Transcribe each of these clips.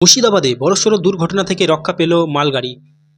মুর্শিদাবাদে বড়সড় দুর্ঘটনা থেকে রক্ষা পেল মালগাড়ি।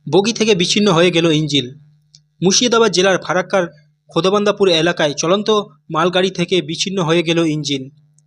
বগি থেকে বিচ্ছিন্ন হয়ে গেল ইঞ্জিল মুর্শিদাবাদ জেলার ফারাক্কার খোদবান্দাপুর এলাকায় চলন্ত মালগাড়ি থেকে বিচ্ছিন্ন হয়ে গেল ইঞ্জিন।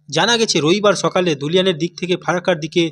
জানা গেছে, রবিবার সকালে দুলিয়ানের দিক থেকে ফারাক্কার দিকে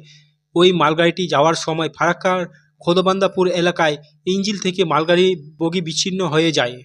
ওই মালগাড়িটি যাওয়ার সময় ফারাক্কার খোদবান্দাপুর এলাকায় ইঞ্জিল থেকে মালগাড়ি বগি বিচ্ছিন্ন হয়ে যায়।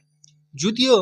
যদিও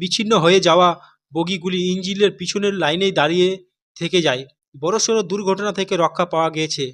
বিচ্ছিন্ন হয়ে যাওয়া বগিগুলি ইঞ্জিলের পিছনের লাইনেই দাঁড়িয়ে থেকে যায়। বড়সড় দুর্ঘটনা থেকে রক্ষা পাওয়া গিয়েছে।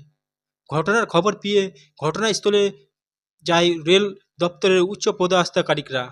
ঘটনার খবর পেয়ে ঘটনাস্থলে যায় রেল দপ্তরের উচ্চ পদাধিকারিকরা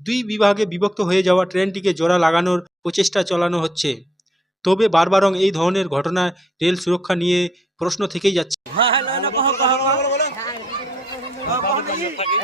দুই বিভাগে বিভক্ত হয়ে যাওয়া ট্রেনটিকে জোড়া লাগানোর প্রচেষ্টা চালানো হচ্ছে। তবে বারবারং এই ধরনের ঘটনায় রেল সুরক্ষা নিয়ে প্রশ্ন থেকেই যাচ্ছে।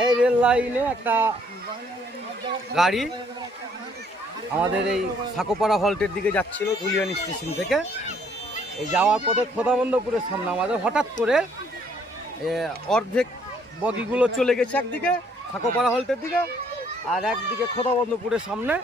এই রেল লাইনে একটা গাড়ি আমাদের এই সাকোপাড়া হল্টের দিকে যাচ্ছিল ধুলিয়ানি স্টেশন থেকে। এই যাওয়ার পথে খোদাবন্দপুরের সামনে আমাদের হঠাৎ করে অর্ধেক বগিগুলো চলে গেছে একদিকে সাকোপাড়া হল্টের দিকে, আর একদিকে খোদাবন্দপুরের সামনে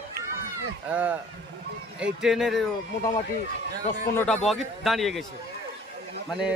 এই ট্রেনের মোটামুটি দশ পনেরোটা বগি দাঁড়িয়ে গেছে। মানে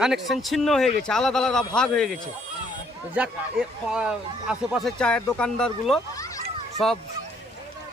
কানেকশন ছিন্ন হয়ে গেছে, আলাদা আলাদা ভাগ হয়ে গেছে। যাক আশেপাশের চায়ের দোকানদারগুলো সব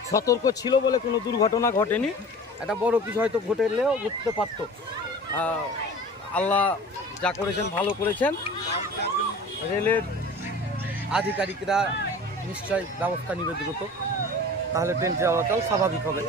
সতর্ক ছিল বলে কোনো দুর্ঘটনা ঘটেনি। একটা বড় কিছু হয়তো ঘটে এলেও ঘটতে পারতো আল্লাহ যা করেছেন ভালো করেছেন রেলের আধিকারিকরা নিশ্চয় ব্যবস্থা নিবে দ্রুত তাহলে ট্রেন চলাচল স্বাভাবিক হবে